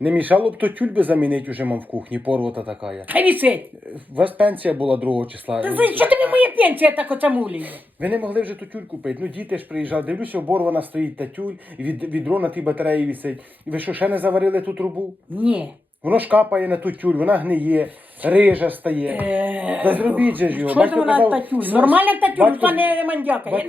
Не мішало б то тюль би замінити уже мам в кухні, порвата така. Хай висить. У вас пенсія була 2 числа. Та за що тобі моя пенсія так оце муліє? Ви не могли вже ту тюль купити. Ну діти ж приїжджали. Дивлюся, оборвана стоїть та тюль, і від, відро на тій батареї висить. І ви що, ще не заварили ту трубу? Ні. Воно ж капає на ту тюль, вона гниє, рижа стає. Е, Та зробіть же ж його. Що Батько вона казав, татюль? с- Нормальна татюль, батько- то не мандяка, Батько,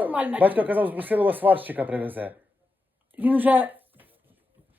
нормальна. батько казав, з Брусилова сварщика привезе. Він вже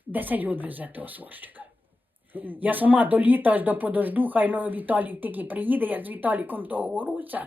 10 років везе того сварщика. Я сама до літа до подожду, хай ну, Віталік тільки приїде, я з Віталіком договорюся.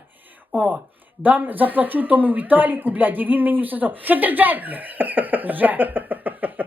О, дам, заплачу тому Віталіку, блядь, і він мені все зробить. Що ти вже, блядь? Вже.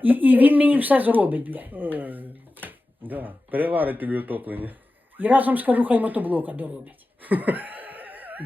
І, і він мені все зробить, блядь. Да, переварить тобі отоплення. І разом скажу, хай мотоблока доробить.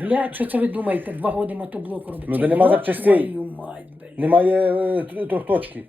Блядь, що це ви думаєте, два роки мотоблок робить? Ну, де нема запчастей. твою мать, блядь. Немає е, тр- трьохточки.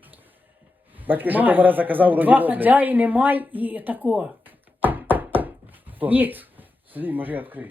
Батько ще Май. того разу заказав вроді Два роблять. хазяїни май і такого. Хто? Ніц. Сиди, може я відкрию.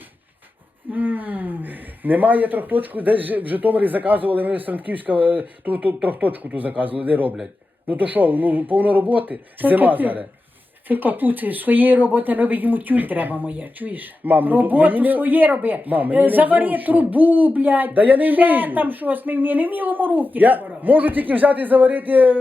М. Немає трьохточку, десь же в Житомирі заказували, ми з Франківська е, тру- тру- трьохточку ту заказували, де роблять. Ну то що, ну повно роботи, Це зима таке. зараз. Ти капуці, своєї роботи робить йому тюль треба моя, чуєш? Мам, ну, Роботу мені не- своє роби. Мам, мені Е, Завари зручно. трубу, блядь. Да я не ще вмію. там щось не вміє, не вміло руки Я забирати. можу тільки взяти і заварити е,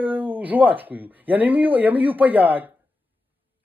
жувачкою. Я не вмію, я вмію паять.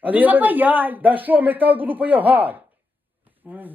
Ну, я би- запаяй. Да що, метал буду паяв, гар. Мгм.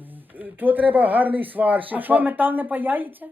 То треба гарний сварщик. А що, метал не паяється?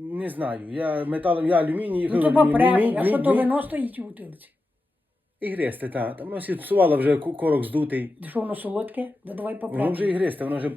Не знаю. Я металом, я алюміній. Ну то мі- попрямо. А що то вино стоїть у бутилці? Ігристе, так. Там воно сіпсувало вже корок здутий. Що воно солодке? Додавай Воно попрямо. вже ігристе, воно вже.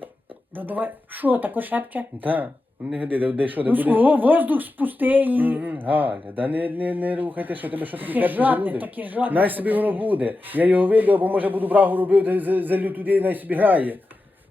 Додавай. Що, тако шепче? Так. Не годи, де, де що, де Ну, буде. свого воздух спусти і... Мгм, Галя, да не, не, не рухайте, що тебе що Таке крепкі жадне, таке жадне. Най собі воно буде. Я його вилю, або може буду брагу робив, де за- залю туди і най собі грає.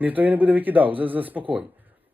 Ніхто її не буде викидав, за, за спокій.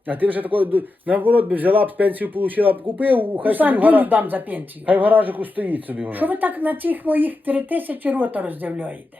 А ти вже такою, наоборот, би взяла б пенсію, получила б, купив, хай собі сам в, дулю гара... дам за пенсію. хай в гаражику стоїть собі воно. Що ви так на цих моїх три тисячі рота роздивляєте?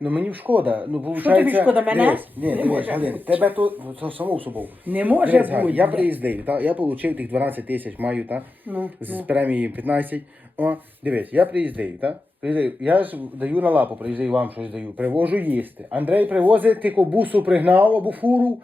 Ну мені шкода. Ну, тобі получається, шкода, мене? Дивись, ні, Не дивись, може Галин, бути. тебе то, це само собою. Не може Дивись, Галь, бути. я приїздив, та, я отримав тих 12 тисяч, маю, та, Ну, з ну. премії 15. О, дивись, я приїздив, та? Приїздив. Я ж даю на лапу, приїздив, вам щось даю. Привожу їсти. Андрей привозить, тільки бусу пригнав або фуру.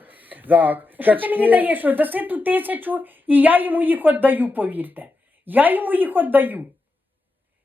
Так, Що ти мені даєш? Що даси ту тисячу, і я йому їх віддаю, повірте. Я йому їх віддаю.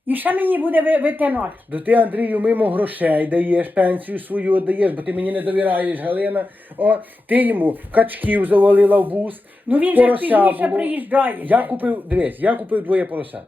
І ще мені буде ви- витинати. До ти, Андрію, мимо грошей даєш, пенсію свою віддаєш, бо ти мені не довіряєш, Галина. О, ти йому качків завалила в бус. Ну він же пізніше приїжджає. Я купив, дивись, я купив двоє поросят.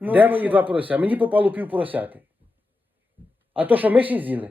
Ну, Де мої що? два порося? Мені попало пів поросяти. А то, що ми ще з'їли?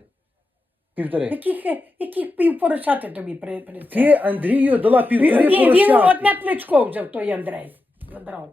Півтори. Яких, яких пів поросяти тобі при, при це? Ти, Андрію, дала півтори він, він одне плечко взяв той Андрей. Задрав.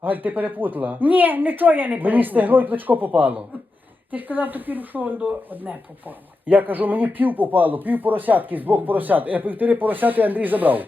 Галь, ти перепутала. Ні, нічого я не Мені стегло і плечко попало. Ти ж казав, то що он до одне попало. Я кажу, мені пів попало, пів поросятки з двох поросят. Я півтори поросяти Андрій забрав.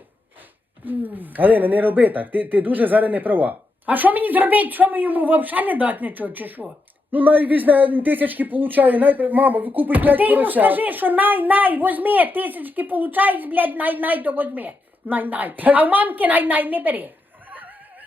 Галина, не роби так. Ти, ти дуже зараз не права. А що мені зробити? Що ми йому взагалі не дати нічого, чи що? Ну, най візьме, тисячки получає, най, мамо, ви купить п'ять Ти йому скажи, що най, най, возьми, тисячки получаєш, блядь, най, най, то возьми. Най, най. А в мамки най, най, не бери.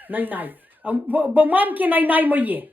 Най, най. А, бо, бо мамки най, най моє.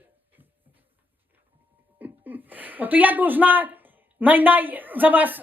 А то я должна най, най за вас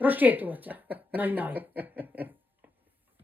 розчитуватися. Най, най.